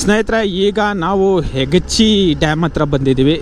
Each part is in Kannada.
ಸ್ನೇಹಿತರೆ, ಈಗ ನಾವು ಹೆಗಚ್ಚಿ ಡ್ಯಾಮ್ ಹತ್ರ ಬಂದಿದ್ದೀವಿ.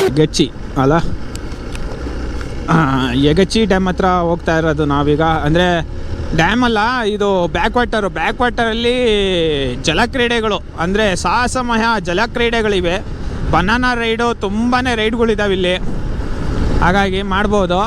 ಹೆಗಚ್ಚಿ ಅಲ್ಲ? ಹೆಗಚ್ಚಿ ಡ್ಯಾಮ್ ಹತ್ರ ಹೋಗ್ತಾ ಇರೋದು ನಾವೀಗ. ಅಂದರೆ, ಡ್ಯಾಮ್ ಅಲ್ಲ, ಇದು ಬ್ಯಾಕ್ ವಾಟರು ಬ್ಯಾಕ್ ವಾಟರಲ್ಲಿ ಜಲಕ್ರೀಡೆಗಳು, ಅಂದರೆ ಸಾಹಸಮಯ ಜಲಕ್ರೀಡೆಗಳಿವೆ. ಬನಾನಾ ರೈಡು ತುಂಬಾ ರೈಡ್ಗಳಿದ್ದಾವೆ ಇಲ್ಲಿ. ಹಾಗಾಗಿ ಮಾಡ್ಬೋದು.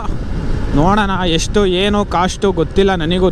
ನೋಡೋಣ, ಎಷ್ಟು, ಏನು, ಕಾಸ್ಟು ಗೊತ್ತಿಲ್ಲ ನನಗೂ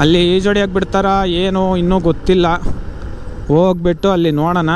ಅಲ್ಲಿ ಈಜೊಡಿಯಾಗಿ ಬಿಡ್ತಾರ ಏನು ಇನ್ನೂ ಗೊತ್ತಿಲ್ಲ. ಹೋಗ್ಬಿಟ್ಟು ಅಲ್ಲಿ ನೋಡೋಣ.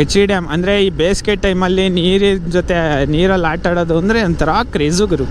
ಎಚ್ ಇ ಡ್ಯಾಮ್ ಅಂದರೆ ಈ ಬೇಸಿಗೆ ಟೈಮಲ್ಲಿ ನೀರಿನ ಜೊತೆ ನೀರಲ್ಲಿ ಆಟ ಆಡೋದು ಅಂದರೆ ಒಂಥರ ಕ್ರೇಜು ಗುರು.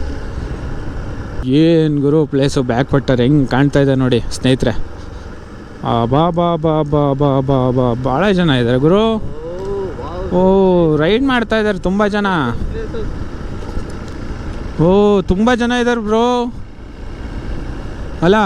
ಏನು ಗುರು ಪ್ಲೇಸು ಬ್ಯಾಕ್ ವಾಟರ್ ಹೆಂಗೆ ಕಾಣ್ತಾ ಇದೆ ನೋಡಿ ಸ್ನೇಹಿತರೆ. ಬಾ ಬಾ ಬಾ ಬಾ ಬಾ ಬಾ ಬಾ ಭಾಳ ಜನ ಇದ್ದಾರೆ ಗುರು. ಓ ರೈಡ್ ಮಾಡ್ತಾ ಇದ್ದಾರೆ ತುಂಬ ಜನ. ಓ, ತುಂಬ ಜನ ಇದ್ದಾರೆ ಬ್ರೋ. ಅಲ್ಲ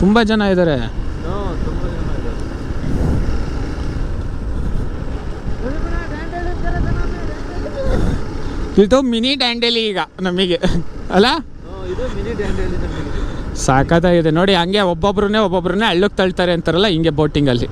ತುಂಬ ಜನ ಇದ್ದಾರೆ ಇದು ಮಿನಿ ಡ್ಯಾಂಡೇಲಿ ಈಗ ನಮಗೆ. ಅಲ್ಲ ಸಾಕಾಗಿದೆ ನೋಡಿ, ಹಂಗೆ ಒಬ್ಬೊಬ್ರನ್ನೇ ಒಬ್ಬೊಬ್ರನ್ನೇ ಹಳ್ಳಕ್ಕೆ ತಳ್ತಾರೆ ಅಂತಾರಲ್ಲ, ಹಿಂಗೆ ಬೋಟಿಂಗಲ್ಲಿ.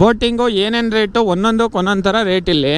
ಬೋಟಿಂಗು ಏನೇನು ರೇಟು? ಒಂದೊಂದಕ್ಕೆ ಒಂದೊಂದು ಥರ ರೇಟ್ ಇಲ್ಲಿ.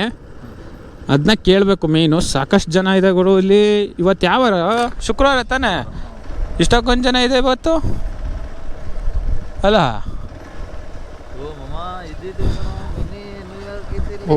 ಅದನ್ನ ಕೇಳಬೇಕು ಮೇಯ್ನು ಸಾಕಷ್ಟು ಜನ ಇದೆ ಗುರು ಇಲ್ಲಿ ಇವತ್ತು ಯಾವಾರ ಶುಕ್ರವಾರ ತಾನೇ ಇಷ್ಟಕ್ಕೊಂದು ಜನ ಇದೆ ಇವತ್ತು ಅಲ್ಲ ಓ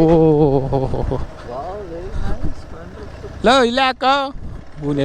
ಲೋ ಇಲ್ಲೇ ಅಕ್ಕ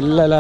ಇಲ್ಲ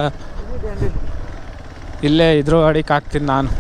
ಇಲ್ಲೇ ಇದ್ರ ಅಡಿಕ್ ಹಾಕ್ತೀನಿ ನಾನು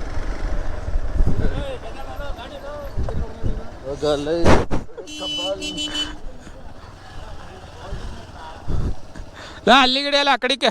ಹೋಗಲ್ಲ ಲಾ ಅಲ್ಲಿ ಗಿಡ ಆ ಕಡಿಕೆ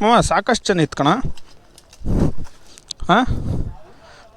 ಮಾವ ಸಾಕಷ್ಟು ಜನ ಇತ್ಕಣ ಹಾಂ?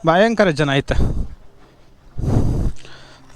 ಭಯಂಕರ ಜನ ಐತೆ.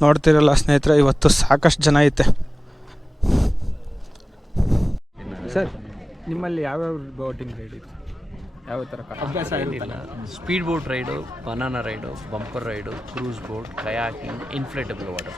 ನೋಡ್ತಿರಲ್ಲ ಸ್ನೇಹಿತರೆ ಇವತ್ತು ಸಾಕಷ್ಟು ಜನ ಐತೆ. ಸರ್ ನಿಮ್ಮಲ್ಲಿ ಯಾವ್ಯಾವ ಬೋಟಿಂಗ್ ರೈಡ್ ಇದೆ ಯಾವ ಥರ ಅಭ್ಯಾಸ ಏನಿಲ್ಲ speed boat ride banana ride bumper ride cruise boat kayaking inflatable water.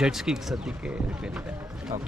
ಜೆಟ್ಸ್ಕಿಗೆ ಸದ್ಯಕ್ಕೆ ರಿಪೇರ್ ಇದೆ.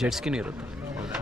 ಜೆಟ್ಸ್ಕಿನೂ ಇರುತ್ತೆ.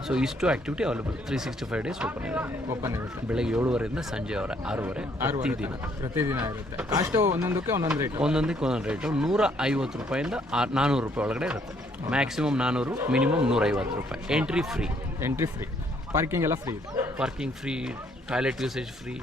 ಸೊ ಇಷ್ಟು activity available three sixty five days open ಇದೆ ಓಪನ್ ಇರುತ್ತೆ. ಬೆಳಗ್ಗೆ ಏಳುವರೆಯಿಂದ ಸಂಜೆ ಅವರ ಆರೂವರೆ ದಿನ. ಪ್ರತಿದಿನ ಇರುತ್ತೆ. ಕಾಸ್ಟ್ ಒಂದೊಂದಕ್ಕೆ ಒಂದೊಂದು ರೇಟ್ ಒಂದೊಂದಕ್ಕೆ ಒಂದೊಂದು ರೇಟು ನೂರ ಐವತ್ತು ರೂಪಾಯಿಂದ ನಾನ್ನೂರು ರೂಪಾಯಿ ಒಳಗಡೆ ಇರುತ್ತೆ. ಮ್ಯಾಕ್ಸಿಮಮ್ ನಾನ್ನೂರು ಮಿನಿಮಮ್ ನೂರೈವತ್ತು ರೂಪಾಯಿ. Entry free entry free parking ಎಲ್ಲ ಫ್ರೀ ಇದೆ. Parking free toilet usage free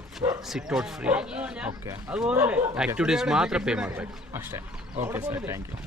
sit out free okay activities ಮಾತ್ರ ಪೇ ಮಾಡಬೇಕು. ಅಷ್ಟೇ. ಓಕೆ ಸರ್ ಥ್ಯಾಂಕ್ ಯು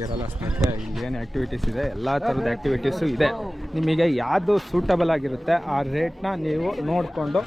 ಇರಲ್ಲ ಸ್ನೇಹಿತರೆ ಇಲ್ಲಿ ಏನು ಆ್ಯಕ್ಟಿವಿಟೀಸ್ ಇದೆ, ಎಲ್ಲ ಥರದ ಆ್ಯಕ್ಟಿವಿಟೀಸು ಇದೆ. ನಿಮಗೆ ಯಾವುದು ಸೂಟಬಲ್ ಆಗಿರುತ್ತೆ, ಆ ರೇಟ್ನ ನೀವು ನೋಡಿಕೊಂಡು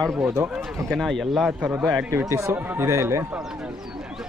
ಆಡ್ಬೋದು. ಓಕೆನಾ ಎಲ್ಲ ಥರದ ಆ್ಯಕ್ಟಿವಿಟೀಸು ಇದೆ ಇಲ್ಲಿ.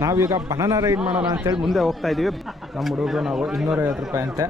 ನಾವೀಗ ಬನಾನಾ ರೈಡ್ ಮಾಡೋಣ ಅಂತೇಳಿ ಮುಂದೆ ಹೋಗ್ತಾ ಇದ್ದೀವಿ ನಮ್ಮ ಹುಡುಗರು ನಾವು ಇನ್ನೂರೈವತ್ತು ರೂಪಾಯಿ ಅಂತೆ.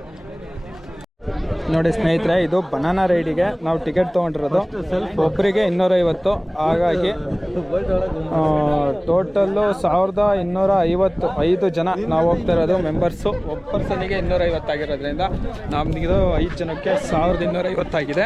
ನೋಡಿ ಸ್ನೇಹಿತರೆ, ಇದು ಬನಾನಾ ರೈಡಿಗೆ ನಾವು ಟಿಕೆಟ್ ತೊಗೊಂಡಿರೋದು. ಒಬ್ಬರಿಗೆ ಇನ್ನೂರೈವತ್ತು, ಹಾಗಾಗಿ ಟೋಟಲ್ಲು ಸಾವಿರದ ಇನ್ನೂರ ಐವತ್ತು ಐದು ಜನ ನಾವು ಹೋಗ್ತಾ ಇರೋದು ಮೆಂಬರ್ಸು ಒಬ್ಬ ಪರ್ಸನಿಗೆ ಇನ್ನೂರೈವತ್ತಾಗಿರೋದ್ರಿಂದ ನಮಗಿದು ಐದು ಜನಕ್ಕೆ ಸಾವಿರದ ಇನ್ನೂರ ಐವತ್ತಾಗಿದೆ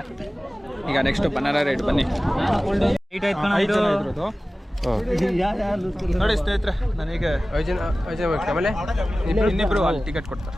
ಈಗ ನೆಕ್ಸ್ಟ್ ಬನ್ನಾರ ರೇಟ್ ಬನ್ನಿ. ಐದು ಜನ ಇದ್ರದ್ದು ನೋಡಿ ಸ್ನೇಹಿತರೆ ನನಗೆ ಇನ್ನಿಬ್ರು ಅಲ್ಲಿ ಟಿಕೆಟ್ ಕೊಡ್ತಾರೆ.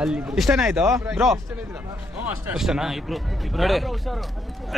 ಅಲ್ಲಿ ಇಷ್ಟೇನಾ ಇದು? ಬ್ರೋ? ಇಷ್ಟನಾ? ನೋಡಿ.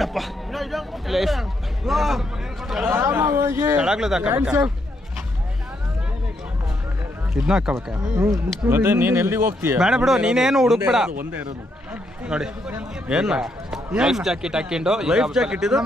ಅಪ್ಪ. ಲೈಫ್ ಇದನ್ನ ಹಾಕಬೇಕ ಮತ್ತೆ ನೀನ್ ಎಲ್ಲಿಗೆ ಹೋಗ್ತೀಯ? ಬೇಡ ಬಿಡು ನೀನೇನು ಹುಡುಕ್ಬೇಡ. ಒಂದೇ ಇರೋದು. ನೋಡಿ. ಏನ? ಲೈಫ್ ಜಾಕೆಟ್ ಹಾಕೊಂಡು ಲೈಫ್ ಜಾಕೆಟ್ ಇದು?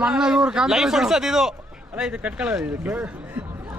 ಲೈಫ್ ಹೊಡ್ಸೋದು ಇದು.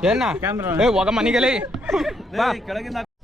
ಏನ? ಏ ಹೋಗ ಮನೆಗೆಲ್ಲ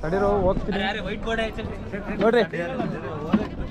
ತಡಿರೋ ಹೋಗ್ತೀನಿ. ನೋಡ್ರಿ.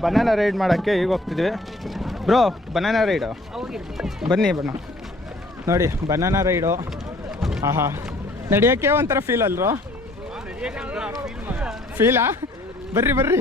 ಬನಾನಾ ರೈಡ್ ಮಾಡೋಕ್ಕೆ ಈಗ ಹೋಗ್ತಿದ್ವಿ. ಬ್ರೋ ಬನಾನಾ ರೈಡು ಬನ್ನಿ ಬಣ್ಣ. ನೋಡಿ ಬನಾನಾ ರೈಡು ಆಹಾ. ನಡೆಯೋಕ್ಕೆ ಒಂಥರ ಫೀಲ್ ಅಲ್ರೋ? ಫೀಲಾ ಬರ್ರಿ ಬರ್ರಿ.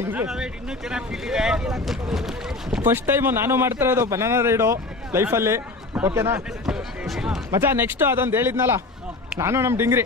ಫಸ್ಟ್ ಟೈಮು ನಾನು ಮಾಡ್ತಿರೋದು ಬನಾನಾ ರೈಡು ಲೈಫಲ್ಲಿ. ಓಕೆನಾ ಮಚ್ಚ ನೆಕ್ಸ್ಟ್ ಅದೊಂದು ಹೇಳಿದ್ನಲ್ಲ. ನಾನು ನಮ್ಮ ಡಿಂಗ್ರಿ.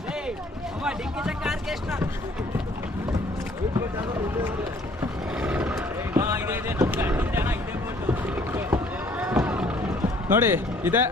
ನೋಡಿ ಇದೆ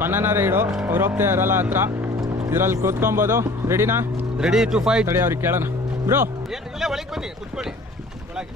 ಬನಾನ ರೈಡು ಅವ್ರು ಹೋಗ್ತಾ ಇರಲ್ಲ ಹತ್ರ. ಇದ್ರಲ್ಲಿ ಕೂತ್ಕೊಂಬೋದು. ರೆಡಿನಾ ರೆಡಿ ಟು ಫೈಟ್ ರೆಡಿ ಅವ್ರಿಗೆ ಕೇಳೋಣ. ಬ್ರೋ! ಒಳಗೆ ಬನ್ನಿ ಕುತ್ಕೊಳ್ಳಿ. ಒಳಗೆ.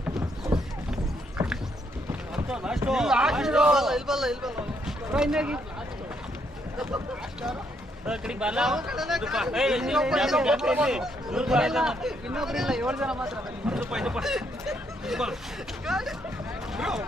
ಇನ್ನೊಬ್ರಿಲ್ಲ ಏಳು ಜನ ಮಾತ್ರ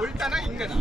ಉಲ್ಟಾನ ಹಿಂಗನ?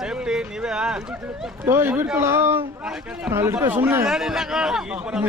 ಸೇಫ್ಟಿ ನೀವೇ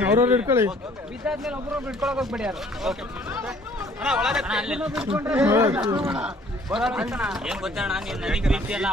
ಅವ್ರವ್ರು ಇಟ್ಕೊಳ್ಳಿ. ಬಿದ್ದಾದ್ಮೇಲೆ ಒಬ್ರೊಬ್ರು ಇಟ್ಕೊಳಕ್ ಹೋಗ್ಬೇಡಿ ಯಾರು. ಏನ್ ಗೊತ್ತಣ್ಣ ನೀನ್ ನನಗ್ ಪ್ರೀತಿಯಲ್ಲ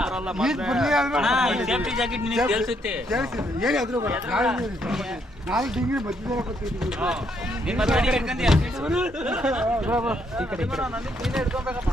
ಸೇಫ್ಟಿ ಜಾಕೆಟ್ ನಿನಗೆ ಕೇಳಿಸುತ್ತೆ ನೀನ್ ಮತ್ತೆ ಅಡಿಗೆ ಇಟ್ಕೊಂಡ್ಯಾ? ನೀನೇ ಹಿಡ್ಕೊಬೇಕಪ್ಪ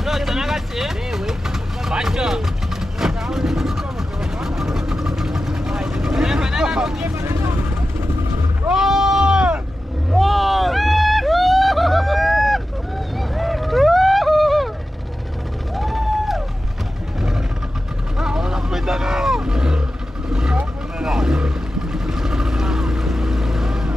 ಬ್ರೋ, ಚೆನ್ನಾಗ್. ಬಾಚು. โอ้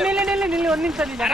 ನಿಲ್ಲಿ ನಿಲ್ಲಿ ನಿಲ್ಲಿ ಒಂದ್ ನಿಮಿಷ ನಿಲ್ಲಿ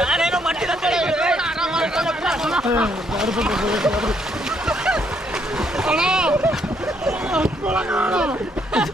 ನಾನೇನೋ ಮಾಡ್ತಿಲ್ಲ ಅಂತ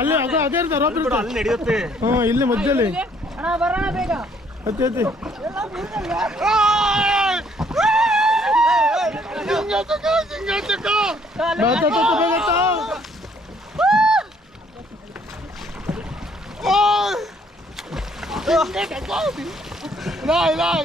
ಇಲ್ಲ ಅದು ಅದೇ ನಡೆಯುತ್ತೆ ಇಲ್ಲಿ ಮಧ್ಯದಲ್ಲಿ ಅಣ್ಣ ಬೇಗ Lai, lai.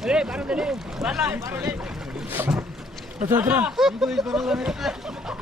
Dali, paro dali. Bala, paro dali. Atra, atra.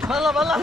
Bala, bala.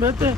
Beto. Beto.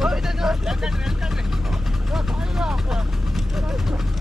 Oh, it's a good one.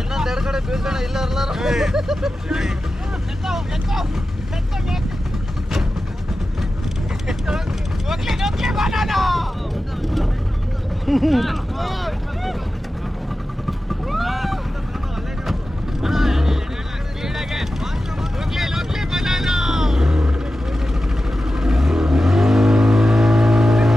ಇನ್ನೊಂದೆರಡು ಕಡೆ ಬೀಳ್ತಾನೆ ಇಲ್ಲ ಎಲ್ಲರೂ